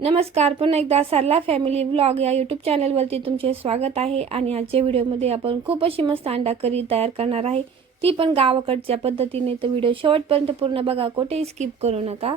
नमस्कार पुन्हा एकदा सरला फॅमिली व्लॉग या यूट्यूब चॅनलवरती तुमचे स्वागत आहे. आणि आजच्या व्हिडिओमध्ये आपण खूप अशी मस्त अंडा करी तयार करणार आहे. ती पण गावाकडच्या पद्धतीने. तर व्हिडिओ शेवटपर्यंत पूर्ण बघा कुठेही स्किप करू नका.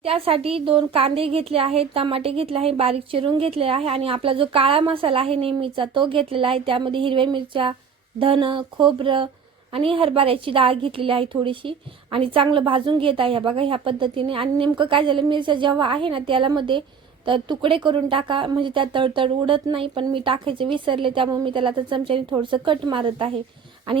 त्यासाठी दोन कांदे घेतले आहेत टमाटे घेतले आहे बारीक चिरून घेतले आहे. आणि आपला जो काळा मसाला आहे नेहमीचा तो घेतलेला आहे. त्यामध्ये हिरव्या मिरच्या धन खोबरं आणि हरभऱ्याची डाळ घेतलेली आहे थोडीशी. आणि चांगलं भाजून घेत आहे. बघा ह्या पद्धतीने. आणि नेमकं काय झालं मिरच्या जेव्हा आहे ना त्यालामध्ये तर तुकडे करून टाका. म्हणजे त्या तळतळ उडत नाही पण मी टाकायचे विसरले त्यामुळे मी त्याला आता चमच्याने थोडंसं कट मारत आहे. आणि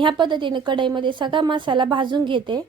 ह्या पद्धतीने कढईमध्ये सगळा मसाला भाजून घेते.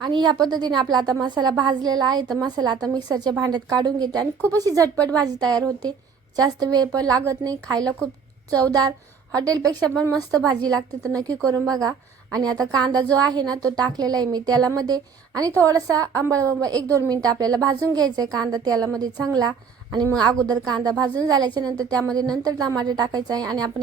आणि ह्या पद्धतीने आपला आता मसाला भाजलेला आहे. तर मसाला आता मिक्सरच्या भांड्यात काढून घेते. आणि खूप अशी झटपट भाजी तयार होते. जास्त वेळ पण लागत नाही. खायला खूप चवदार हॉटेलपेक्षा पण मस्त भाजी लागते तर नक्की करून बघा. आणि आता कांदा जो आहे ना तो टाकलेला आहे मी त्यालामध्ये. आणि थोडासा आंबळ वंबळ एक दोन मिनटं आपल्याला भाजून घ्यायचं आहे कांदा तेलामध्ये चांगला. आणि मग अगोदर कांदा भाजून झाल्याच्यानंतर त्यामध्ये नंतर टमाटे टाकायचं आहे. आणि आपण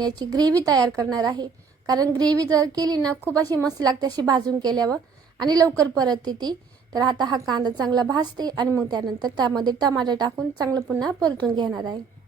याची ग्रेव्ही तयार करणार आहे. कारण ग्रेव्ही जर केली ना खूप अशी मस्त लागते अशी भाजून केल्यावर. आणि लवकर परतते ती. तर आता हा कांदा चांगला भाजते. आणि मग त्यानंतर त्यामध्ये टमाटर टाकून चांगलं पुन्हा परतून घेणार आहे.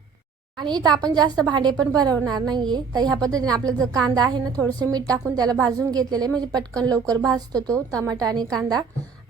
आणि इथं आपण जास्त भांडे पण भरवणार नाहीये. तर ह्या पद्धतीने आपला जो कांदा आहे ना थोडंसं मीठ टाकून त्याला भाजून घेतलेलं आहे. म्हणजे पटकन लवकर भाजतो तो टमाटा आणि कांदा.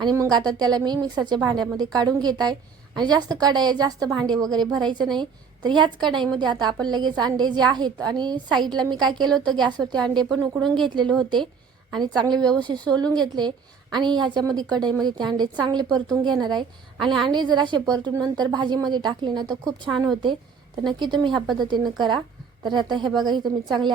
आणि मग आता त्याला मी मिक्सरच्या भांड्यामध्ये काढून घेत आहे. आणि जास्त कढाई जास्त भांडे वगैरे भरायचं नाही. तर ह्याच कढाईमध्ये आता आपण लगेच अंडे जे आहेत आणि साईडला मी काय केलं होतं गॅसवरती अंडे पण उकडून घेतलेले होते. आणि चांगले व्यवस्थित सोलून घेतले. आणि ह्याच्यामध्ये कढईमध्ये ते अंडे चांगले परतून घेणार आहे. आणि अंडे जर असे परतून नंतर भाजीमध्ये टाकले ना तर खूप छान होते. तर नक्की तुम्ही ह्या पद्धतीनं करा. तर आता हे बघा इथं मी चांगले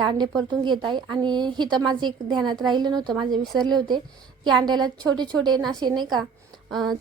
अंडे परतून घेत आहे. आणि इथं माझं एक ध्यानात राहिलं नव्हतं माझे विसरले होते की अंड्याला छोटे छोटे नाशे नाही का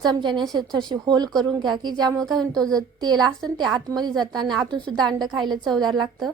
चमच्याने असे थोडेसे होल करून घ्या की ज्यामुळे काय तो जर तेल असतं ना ते आतमध्ये जातं आणि आतूनसुद्धा अंडं खायला चवदार लागतं.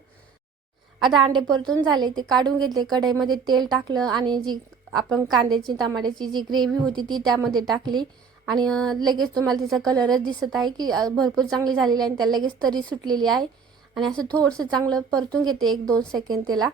आता अंडे परतून झाले ते काढून घेतले कढईमध्ये तेल टाकलं आणि जी आपण कांद्याची टमाट्याची जी ग्रेव्ही होती ती त्यामध्ये टाकली. आणि लगेच तुम्हाला तिचा कलरच दिसत आहे की भरपूर चांगली झालेली आहे आणि त्याला लगेच तरी सुटलेली आहे. आणि असं थोडंसं चांगलं परतून घेते एक दोन सेकंड त्याला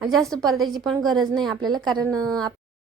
आणि जास्त परतायची पण गरज नाही आपल्याला कारण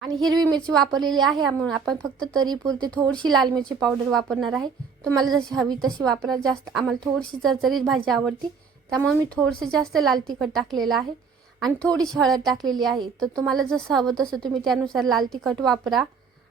आणि हिरवी मिरची वापरलेली आहे म्हणून आपण फक्त तरीपुरती थोडीशी लाल मिरची पावडर वापरणार आहे. तुम्हाला जशी हवी तशी वापरा जास्त आम्हाला थोडीशी चरचरीत भाजी आवडती त्यामुळे मी थोडंसं जास्त लाल तिखट टाकलेलं आहे. आणि थोडीशी हळद टाकलेली आहे तर तुम्हाला जसं हवं तसं तुम्ही त्यानुसार लाल तिखट वापरा.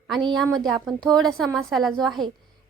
आणि यामध्ये आपण थोडासा मसाला जो आहे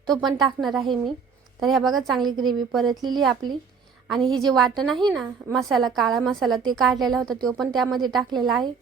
तो पण टाकणार आहे मी. तर ह्या बघा चांगली ग्रेव्ही परतलेली आपली. आणि ही जे वाटण आहे ना मसाला काळा मसाला ते काढलेला होता तो पण त्यामध्ये टाकलेला आहे.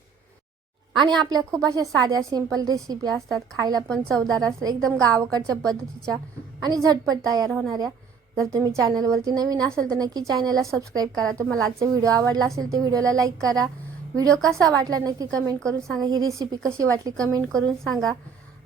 आणि आपल्या खूप अशा साध्या सिंपल रेसिपी असतात. खायला पण चवदार असतात. एकदम गावाकडच्या पद्धतीच्या आणि झटपट तयार होणाऱ्या. जर तुम्ही चॅनलवरती नवीन असेल तर नक्की चॅनलला सबस्क्राईब करा. तुम्हाला आजचा व्हिडिओ आवडला असेल तर व्हिडिओला लाईक करा. व्हिडिओ कसा वाटला नक्की कमेंट करून सांगा. ही रेसिपी कशी वाटली कमेंट करून सांगा.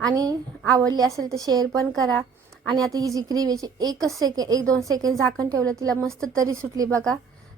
आणि आवडली असेल तर शेअर पण करा. आणि आता ही जी ग्रेव्हीची एकच सेकंड एक दोन सेकंड झाकण ठेवलं तिला मस्त तरी सुटली बघा.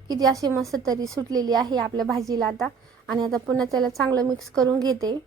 किती अशी मस्त तरी सुटलेली आहे आपल्या भाजीला आता. आणि आता पुन्हा त्याला चांगलं मिक्स करून घेते.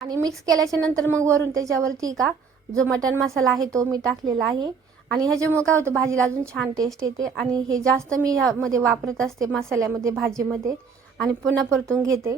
आणि मिक्स केल्याच्यानंतर मग वरून त्याच्यावरती का जो मटण मसाला आहे तो मी टाकलेला आहे. आणि ह्याच्यामुळे काय होतं भाजीला अजून छान टेस्ट येते. आणि हे जास्त मी ह्यामध्ये वापरत असते मसाल्यामध्ये भाजीमध्ये. आणि पुन्हा परतून घेते.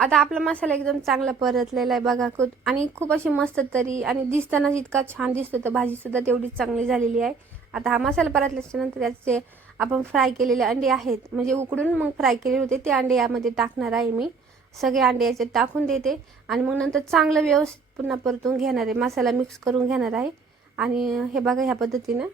आता आपला मसाला एकदम चांगला परतलेला आहे बघा. खूप आणि खूप अशी मस्त तरी आणि दिसतानाच इतका छान दिसतो. तर भाजीसुद्धा तेवढीच चांगली झालेली आहे. आता हा मसाला परतल्याच्यानंतर याचे आपण फ्राय केलेले अंडे आहेत. म्हणजे उकडून मग फ्राय केलेले होते. ते अंडे यामध्ये टाकणार आहे मी. सगळे अंडे याच्यात टाकून देते. आणि मग नंतर चांगलं व्यवस्थित पुन्हा परतून घेणार आहे. मसाला मिक्स करून घेणार आहे. आणि हे बघा ह्या पद्धतीनं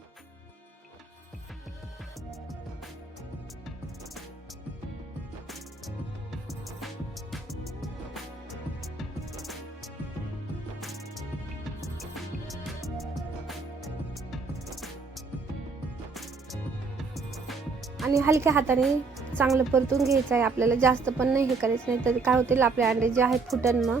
आणि हलक्या हाताने चांगलं परतून घ्यायचं आहे. आपल्याला जास्त पण नाही हे करायचं नाही तर काय होतील? आपले अंडे जे आहेत फुटन मग.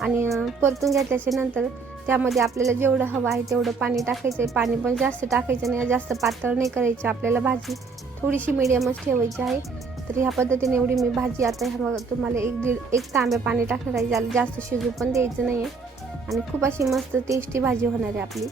आणि परतून घेतल्याच्या नंतर त्यामध्ये आपल्याला जेवढं हवं आहे तेवढं पाणी टाकायचं आहे. पाणी पण जास्त टाकायचं नाही जास्त पातळ नाही करायची. आपल्याला भाजी थोडीशी मिडियमच ठेवायची आहे. तर ह्या पद्धतीने एवढी मी भाजी आता ह्या तुम्हाला एक दीड एक तांब्या पाणी टाकणार आहे. ज्याला जास्त शिजू पण द्यायचं नाही आहे आणि खूप अशी मस्त टेस्टी भाजी होणार आहे आपली.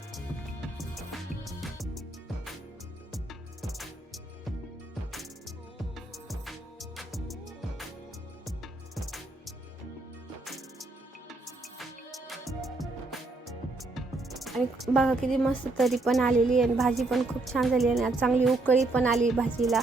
आणि बघा किती मस्त तरी पण आलेली आहे आणि भाजी पण खूप छान झाली आणि चांगली उकळी पण आली भाजीला.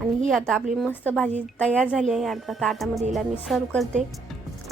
आणि ही आता आपली मस्त भाजी तयार झाली आहे. आता ताटामध्ये हिला मी सर्व करते.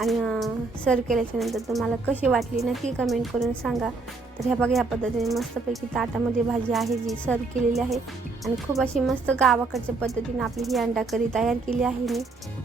आणि सर्व केल्याच्यानंतर तुम्हाला कशी वाटली नक्की कमेंट करून सांगा. तर ह्या बघा ह्या पद्धतीने मस्तपैकी ताटामध्ये भाजी आहे जी सर्व केलेली आहे. आणि खूप अशी मस्त गावाकडच्या पद्धतीने आपली ही अंडा करी तयार केली आहे मी.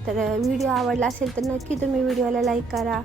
तर व्हिडिओ आवडला असेल तर नक्की तुम्ही व्हिडिओला लाईक करा.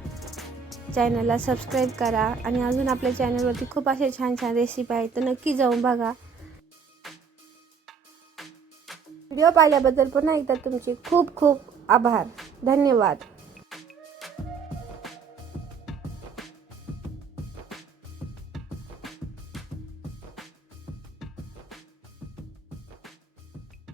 चॅनलला सबस्क्राईब करा आणि अजून आपल्या चॅनलवरती खूप असे छान छान रेसिपी आहेत तर नक्की जाऊन बघा. व्हिडिओ पाहिल्याबद्दल पुन्हा एकदा तुमचे खूप खूप आभार. धन्यवाद.